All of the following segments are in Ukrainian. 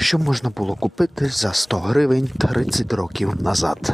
що можна було купити за 100 гривень 30 років назад.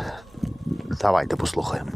Давайте послухаємо.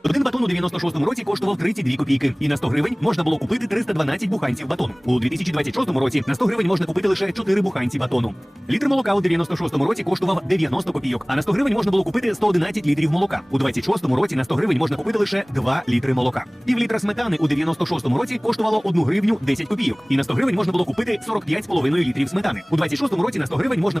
Один батон у 96-му році коштував 32 копійки, і на 100 гривень можна було купити 312 буханців батону. У 2026 році на 100 гривень можна купити лише 4 буханці батону. Літр молока у 96-му році коштував 90 копійок, а на 100 гривень можна було купити 111 літрів молока. У 26-му році на 100 гривень можна купити лише 2 літри молока. Пів літра сметани у 96-му році коштувало 1 гривню 10 копійок, і на 100 гривень можна було купити 45,5 літрів сметани. У 26-му році на 100 гривень можна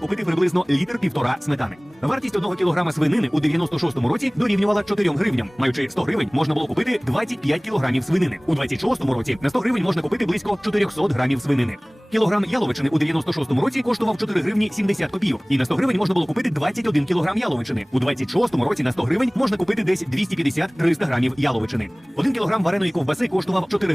купити приблизно літр півтора сметани. Вартість 1 кілограма свинини у 96-му році дорівнювала 4 гривням. Маючи 100 гривень, можна було купити 25 кілограмів свинини. У 26-му році на 100 гривень можна купити близько 400 грамів свинини. Кілограм яловичини у 96-му році коштував 4 гривні 70 копійок, і на 100 гривень можна було купити 21 кілограм яловичини. У 26-му році на 100 гривень можна купити десь 250-300 грамів яловичини. Один кілограм вареної ковбаси коштував 4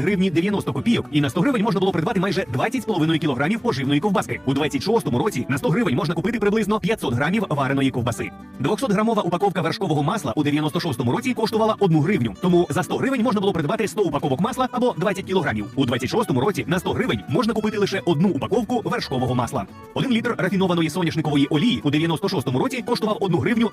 гривні 90 копійок, і на 100 гривень можна було придбати майже 20,5 кілограмів поживної ковбаски. У 26-му році на 100 гривень можна купити приблизно 500 грамів вареної ковбаси. 200-грамова упаковка вершкового масла у 96-му році коштувала 1 гривню, тому за 100 гривень можна було придбати 100 упаковок масла або 20 кілограмів. У 26-му році на 100 гривень можна купити лише одну упаковку вершкового масла. Один літр рафінованої соняшникової олії у 96-му році коштував 1 гривню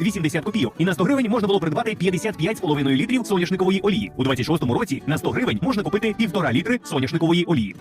80 копійок, і на 100 гривень можна було придбати 55,5 літрів соняшникової олії. У 26-му році на 100 гривень можна купити 1,5 літри соняшникової олії.